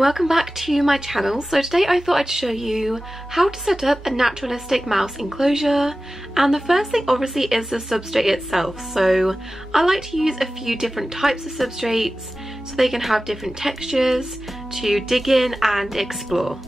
Welcome back to my channel. So today I thought I'd show you how to set up a naturalistic mouse enclosure and the first thing obviously is the substrate itself. So I like to use a few different types of substrates so they can have different textures to dig in and explore.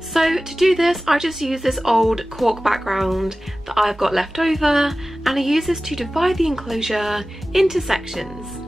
So to do this I just use this old cork background that I've got left over and I use this to divide the enclosure into sections.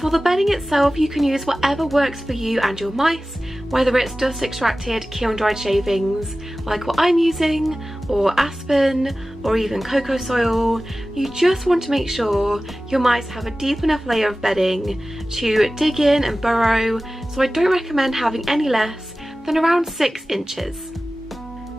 For the bedding itself, you can use whatever works for you and your mice, whether it's dust extracted kiln dried shavings like what I'm using, or aspen, or even cocoa soil. You just want to make sure your mice have a deep enough layer of bedding to dig in and burrow, so I don't recommend having any less than around 6 inches.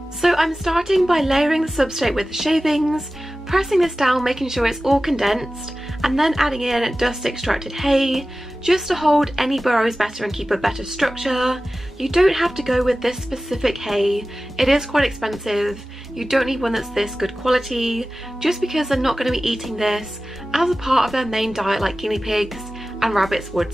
So I'm starting by layering the substrate with the shavings, pressing this down making sure it's all condensed and then adding in dust extracted hay just to hold any burrows better and keep a better structure. You don't have to go with this specific hay, it is quite expensive, you don't need one that's this good quality just because they're not going to be eating this as a part of their main diet like guinea pigs and rabbits would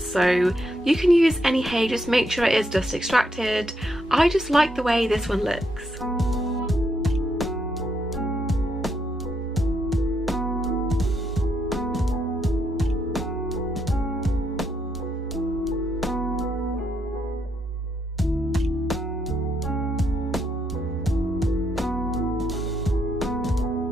so you can use any hay just make sure it is dust extracted. I just like the way this one looks.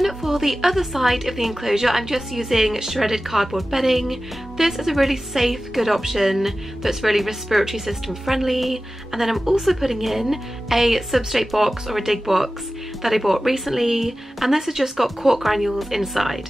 Then for the other side of the enclosure, I'm just using shredded cardboard bedding. This is a really safe, good option that's really respiratory system friendly. And then I'm also putting in a substrate box or a dig box that I bought recently. And this has just got cork granules inside.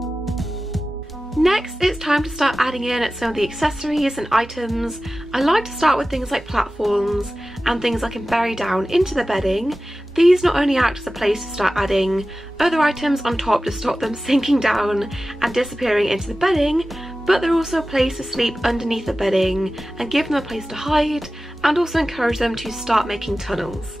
Next, it's time to start adding in some of the accessories and items. I like to start with things like platforms and things I can bury down into the bedding. These not only act as a place to start adding other items on top to stop them sinking down and disappearing into the bedding, but they're also a place to sleep underneath the bedding and give them a place to hide and also encourage them to start making tunnels.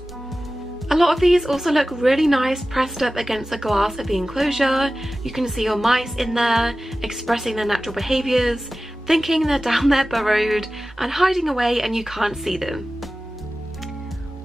A lot of these also look really nice pressed up against the glass of the enclosure. You can see your mice in there expressing their natural behaviours, thinking they're down there burrowed and hiding away and you can't see them.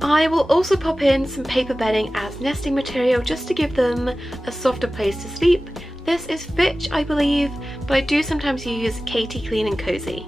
I will also pop in some paper bedding as nesting material just to give them a softer place to sleep. This is Fitch I believe, but I do sometimes use Kaytee Clean and Cozy.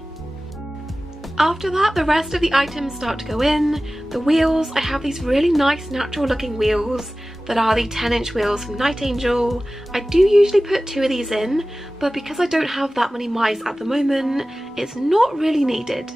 After that, the rest of the items start to go in. The wheels, I have these really nice natural looking wheels that are the 10 inch wheels from Niteangel. I do usually put two of these in, but because I don't have that many mice at the moment, it's not really needed.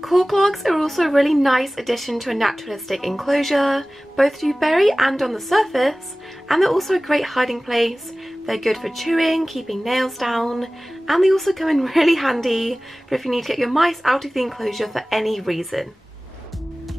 Cork logs are also a really nice addition to a naturalistic enclosure, both to bury and on the surface, and they're also a great hiding place. They're good for chewing, keeping nails down, and they also come in really handy for if you need to get your mice out of the enclosure for any reason.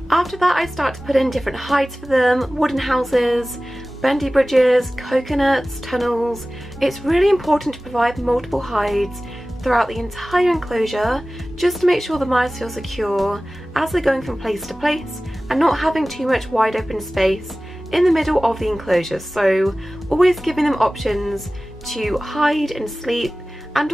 After that I start to put in different hides for them, wooden houses, bendy bridges, coconuts, tunnels. It's really important to provide multiple hides throughout the entire enclosure just to make sure the mice feel secure as they're going from place to place and not having too much wide open space in the middle of the enclosure so always giving them options to hide and sleep and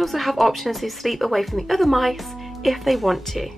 also have options to sleep away from the other mice if they want to.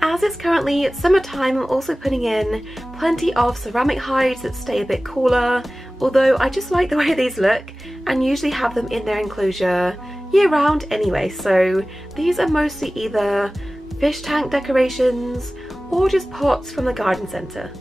As it's currently summertime, I'm also putting in plenty of ceramic hides that stay a bit cooler, although I just like the way these look and usually have them in their enclosure year round anyway, so these are mostly either fish tank decorations or just pots from the garden centre.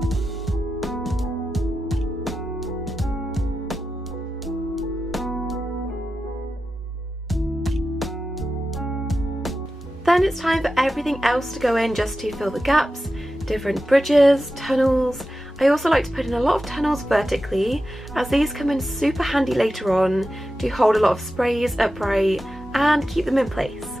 Then it's time for everything else to go in just to fill the gaps, different bridges, tunnels. I also like to put in a lot of tunnels vertically as these come in super handy later on to hold a lot of sprays upright and keep them in place.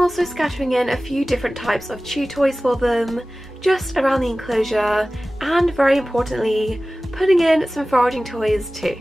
Also scattering in a few different types of chew toys for them, just around the enclosure, and very importantly, putting in some foraging toys too.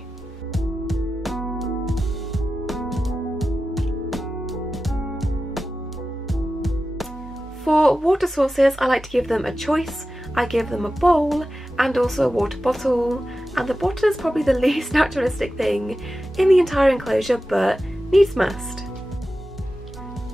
For water sources, I like to give them a choice. I give them a bowl and also a water bottle, and the bottle is probably the least naturalistic thing in the entire enclosure, but needs must.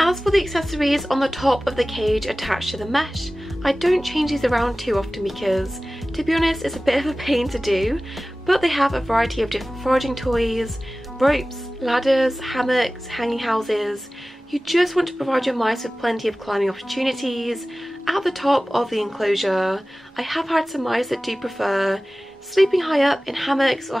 As for the accessories on the top of the cage attached to the mesh, I don't change these around too often because, to be honest, it's a bit of a pain to do, but they have a variety of different foraging toys, ropes, ladders, hammocks, hanging houses. You just want to provide your mice with plenty of climbing opportunities. At the top of the enclosure, I have had some mice that do prefer sleeping high up in hammocks or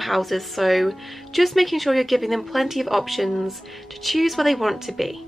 houses, so just making sure you're giving them plenty of options to choose where they want to be.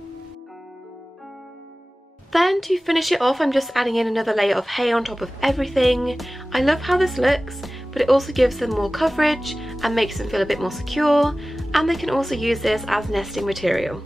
Then to finish it off, I'm just adding in another layer of hay on top of everything. I love how this looks, but it also gives them more coverage and makes them feel a bit more secure. And they can also use this as nesting material.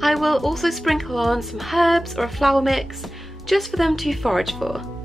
I will also sprinkle on some herbs or a flour mix just for them to forage for.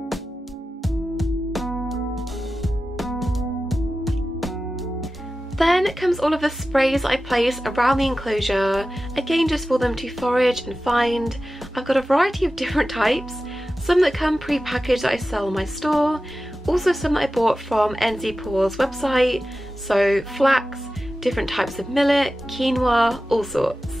Comes all of the sprays I place around the enclosure, again just for them to forage and find. I've got a variety of different types, some that come pre-packaged that I sell in my store, also some that I bought from NZ Paws website, so flax, different types of millet, quinoa, all sorts.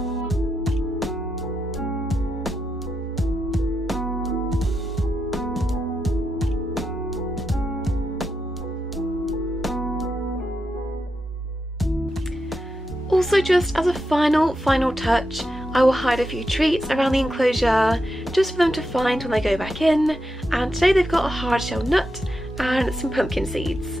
Also just as a final, final touch, I will hide a few treats around the enclosure just for them to find when they go back in and today they've got a hard shell nut and some pumpkin seeds.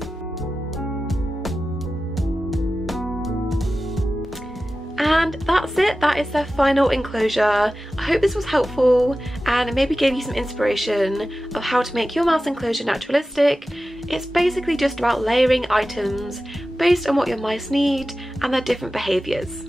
And that's it, that is their final enclosure. I hope this was helpful and maybe gave you some inspiration of how to make your mouse enclosure naturalistic. It's basically just about layering items based on what your mice need and their different behaviours.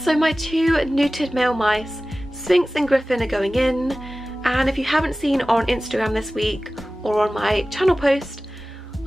So my two neutered male mice, Sphinx and Griffin are going in and if you haven't seen on Instagram this week or on my channel post,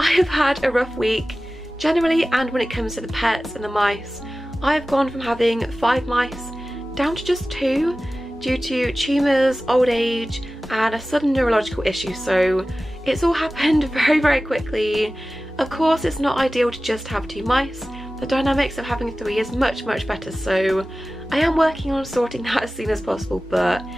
I have had a rough week generally and when it comes to the pets and the mice. I have gone from having five mice down to just two due to tumours, old age and a sudden neurological issue so it's all happened very very quickly of course, it's not ideal to just have two mice. The dynamics of having three is much, much better, so I am working on sorting that as soon as possible, but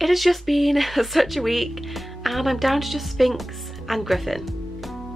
it has just been such a week, and I'm down to just Sphinx and Griffin.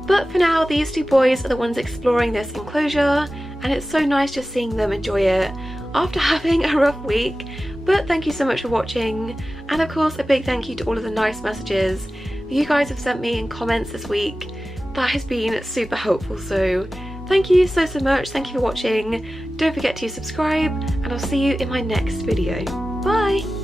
But for now, these two boys are the ones exploring this enclosure, and it's so nice just seeing them enjoy it after having a rough week. But thank you so much for watching, and of course a big thank you to all of the nice messages that you guys have sent me in comments this week. That has been super helpful so thank you so so much. Thank you for watching. Don't forget to subscribe and I'll see you in my next video. Bye